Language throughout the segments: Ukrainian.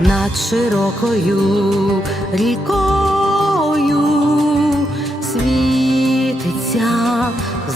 над широкою рікою світиться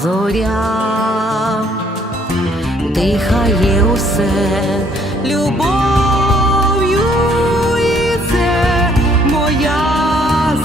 зоря, дихає усе любов'ю, і це моя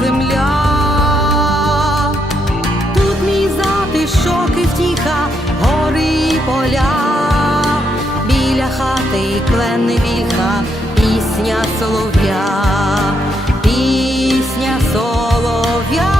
земля. Тут мій затишок і втіха, гори і поля, біля хати клен вільха, пісня солов'я, пісня солов'я.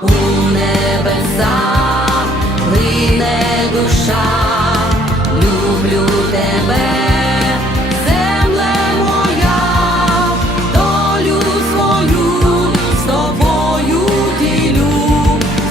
У небеса лине душа, люблю тебе,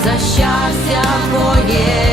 за щастя твоє,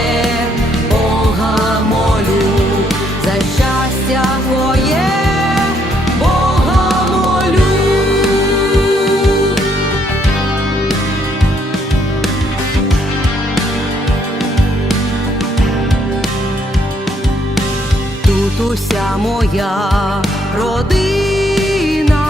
Тут уся моя родина,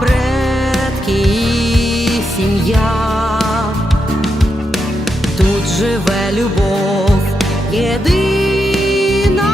предки і сім'я, тут живе любов єдина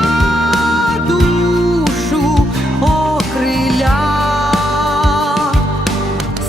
душу окриля.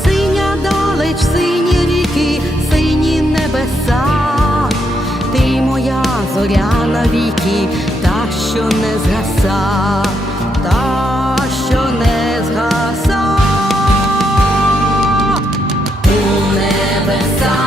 Синя далеч, сині ріки, сині небеса, ти моя зоря навіки, що не згаса, та що не згаса, у небеса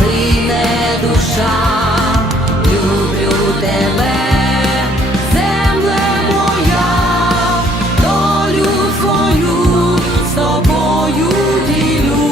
лине душа, люблю тебе, земле моя, долю свою з ділю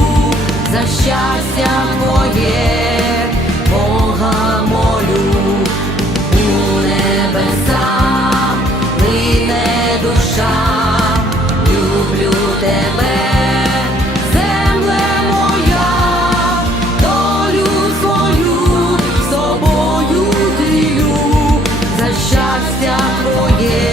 за щастя твоє Бога.